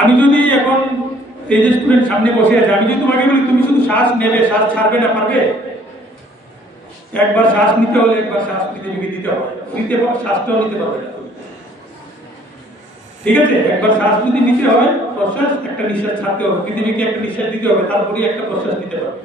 আমি যদি এখন এই যে স্টুডেন্ট সামনে বসে আছে, আমি যদি তোমাকে বলি, তুমি শুধু শ্বাস নেবে, শ্বাস ছাড়বে না, পারবে? একবার শ্বাস নিতে হলে একবার শ্বাস পৃথিবীকে দিতে হবে। নিতে শ্বাসটাও নিতে পারবে না ঠিক আছে? একবার শ্বাস যদি নিতে হয়, প্রশ্বাস, একটা নিঃশ্বাস ছাড়তে হবে। পৃথিবীকে একটা নিঃশ্বাস দিতে হবে তারপরে একটা প্রশ্বাস নিতে পারবে।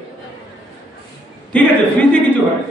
ঠিক আছে? ফ্রিতে কিছু হয়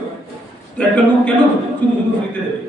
একটা লোক কেন শুধু শুধু ফ্রিতে দেবে?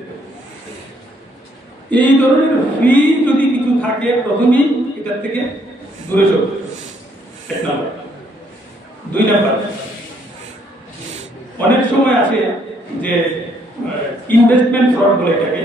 এই ধরনের ফ্রি যদি কিছু থাকে, প্রথমেই এটার থেকে দূরে চলবে এক নাম্বার। দুই নাম্বার। অনেক সময় আছে যে ইনভেস্টমেন্ট ফ্রড বলে এটাকে,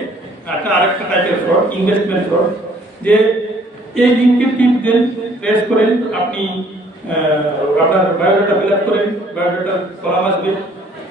একটা আরেকটা টাইপের ফ্রড ইনভেস্টমেন্ট ফ্রড যে এই লিঙ্কে টিপ দেন প্রেস করেন, আপনি আপনার বায়োডাটা ফিল আপ করেন বায়োডাটা কলাম আসবে।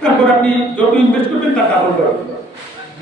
তারপর আপনি যত ইনভেস্ট করবেন, তার ডাবল পাবেন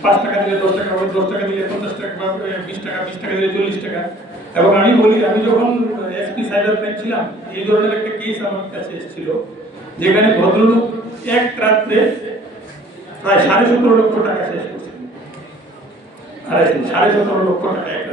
পাঁচ টাকা দিলে দশ টাকা পাবেন দশ টাকা দিলে পঞ্চাশ টাকা বিশ টাকা বিশ টাকা দিলে চল্লিশ টাকা। এবং আমি বলি, আমি যখন এসপি সাইবার ক্রাইম ছিলাম, এই ধরনের একটা কেস আমার কাছে এসেছিল, যেখানে ভদ্রলোক এক রাত্রে প্রায় সাড়ে সতেরো লক্ষ টাকা শেষ আড়াইশো সাড়ে সতেরো লক্ষ টাকা এক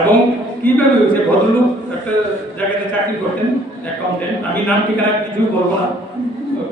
এবং কীভাবে হয়েছে, ভদ্রলোক একটা জায়গাতে চাকরি করতেন অ্যাকাউন্টেন্ট আমি নাম ঠিকানা কিছু বলব না,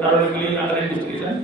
কারণ এগুলি আন্ডার ইনভেস্টিগেশন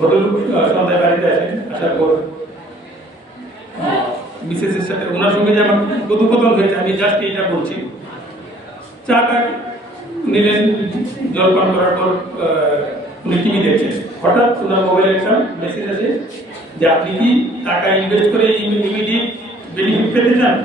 বাড়িতে আসেন, আসার পর মিসেসের সাথে ওনার সঙ্গে যে আমার কথোপকথন হয়েছে, আমি জাস্ট এইটা বলছি। চাটা নিলেন, জল পান করার পর উনি টিভি দেখছেন। হঠাৎ ওনার মোবাইলে একটা আসে যে, আপনি কি টাকা ইনভেস্ট করে ইমিডিয়েট বেনিফিট পেতে চান?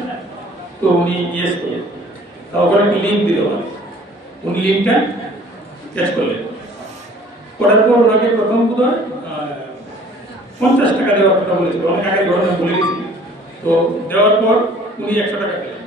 তো উনি ইয়েস করলেন তা ওখানে একটি লিঙ্ক দিল। উনি লিঙ্কটা ক্যাচ করলেন। করার পর ওনাকে প্রথম বোধ হয় পঞ্চাশ টাকা দেওয়ার কথা বলেছিল, অনেক আগে ঘটনা বলে গেছি। তো দেওয়ার পর উনি একশো টাকা পেলেন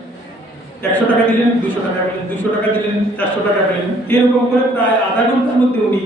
একশো টাকা দিলেন, দুশো টাকা পেলেন দুশো টাকা দিলেন, চারশো টাকা পেলেন এরকম করে প্রায় আধা ঘণ্টার মধ্যে উনি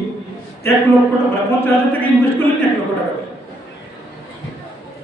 এক লক্ষ টাকা মানে পঞ্চাশ হাজার টাকা ইনভেস্ট করলেন, এক লক্ষ টাকা পেলেন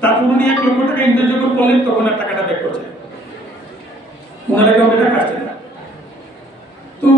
তারপর উনি এক লক্ষ টাকা ইনভেস্ট যখন করলেন, তখন আর টাকাটা ব্যাক করছে ওনার অ্যাকাউন্টে টাকা আসছে না। তো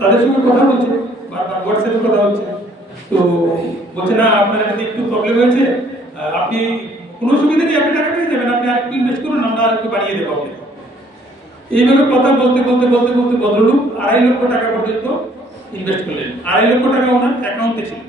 তাদের সঙ্গে কথা বলছে বারবার হোয়াটসঅ্যাপে কথা হচ্ছে। তো বলছে, না, আপনার কাছে একটু প্রবলেম হয়েছে। আপনি কোনো সুবিধা নেই, আপনি টাকা পেয়ে যাবেন। আপনি আর একটু ইনভেস্ট করুন, আমরা আর একটু বাড়িয়ে দেবো আপনি এইভাবে কথা বলতে বলতে বলতে বলতে ভদ্রলোক আড়াই লক্ষ টাকা পর্যন্ত ইনভেস্ট করলেন। আড়াই লক্ষ টাকা ওনার অ্যাকাউন্টে ছিল।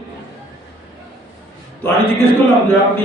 তো আমি জিজ্ঞেস করলাম যে, আপনি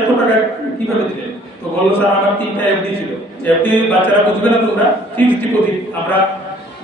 এত টাকা কীভাবে দিলেন? তো বলল, স্যার, আমার তিনটা এফডি ছিল। এফডি বাচ্চারা বুঝবে না তোমরা ফিক্সড ডিপোজিট আমরা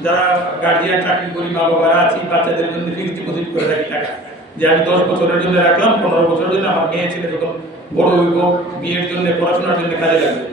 যারা গার্জিয়ান চাকরি করি মা বাবারা আছি, বাচ্চাদের জন্য ফিক্সড ডিপোজিট করে রাখি টাকা। যে আমি দশ বছরের জন্য রাখলাম, পনেরো বছরের জন্য আমার মেয়ে ছেলে যখন বড় হইব, বিয়ের জন্য, পড়াশোনার জন্য কাজে লাগবে।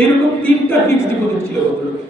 এরকম তিনটা ফিক্সড ডিপোজিট ছিল ভদ্রলোকের।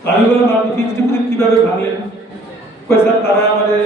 তো আমি বললাম, আপনি ফিক্সড ডিপোজিট কীভাবে ভাঙলেন? স্যার, তারা আমাদের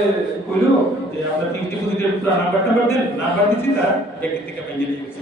কইলো যে আপনার ফিক্সড ডিপোজিটের পুরো নাম্বার টাম্বার দেন নাম্বার দিচ্ছি তারা ব্যাংকের থেকে ভেঙে নিয়ে গেছে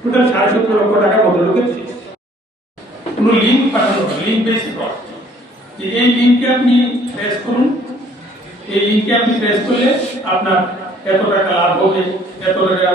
টোটাল সাড়ে সত্তর লক্ষ টাকা ভদ্রলোকের শেষ কোনো লিঙ্ক পাঠানো লিঙ্ক বেশি এই লিঙ্কে আপনি প্রেস করুন, এই লিঙ্কে আপনি প্রেস করলে আপনার এত টাকা লাভ হবে, এত টাকা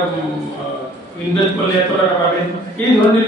ইনভেস্ট করলে এত টাকা পাবেন, এই ধরনের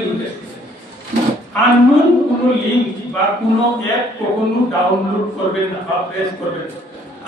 লিঙ্ক কোনো লিঙ্ক বা কোনো অ্যাপ কখনো ডাউনলোড করবেন না বা প্রেস করবেন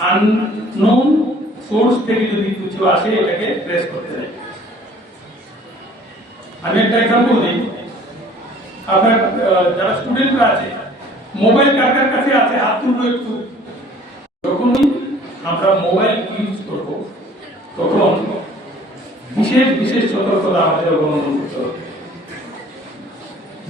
আননোন সোর্স থেকে যদি কিছু আসে, এটাকে প্রেস করতে চাই আমি একটা এক্সাম্পল দিই। আপনার যারা স্টুডেন্টরা আছে মোবাইল কার কার কাছে আছে, হাত তুলবো একটু। যখনই আমরা মোবাইল ইউজ করব, তখন বিশেষ বিশেষ সতর্কতা আমাদের অবলম্বন করতে হবে।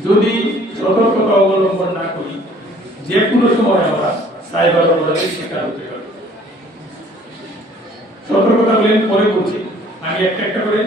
যদি সতর্কতা অবলম্বন না করি, যে কোনো সময় আমরা সাইবার অপরাধের শিকার হতে পারি সতর্কতা বলে পরে বলছি। আমি একটা একটা করে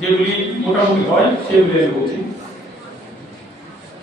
যেগুলি মোটামুটি হয়, সেগুলি বলছি।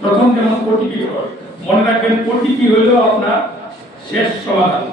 প্রথম যেমন ওটিপি হয় মনে রাখবেন ওটিপি হলো আপনার শেষ সমাধান,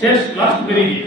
শেষ লাস্ট বেরিয়ে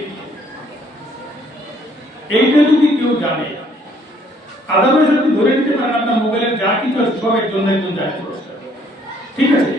এইটা যদি কেউ জানে আদারওয়াইজ আপনি ধরে নিতে পারেন আপনার মোবাইলে যা কিছু আছে সব একজন একজন ঠিক আছে?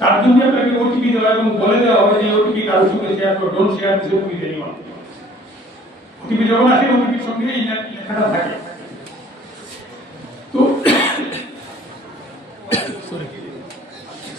তার জন্য আপনাকে ওটিপি দেওয়া এবং বলে দেওয়া হবে যে ওটিপি কারোর সঙ্গে শেয়ার করো don't share this OTP anyone OTP যখন আসে ওটিপির সঙ্গে এই লেখাটা থাকে তো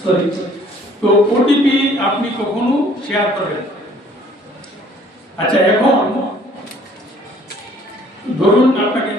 সরি তো ওটিপি আপনি কখনো শেয়ার করবেন? আচ্ছা এখন ধরুন আপনাকে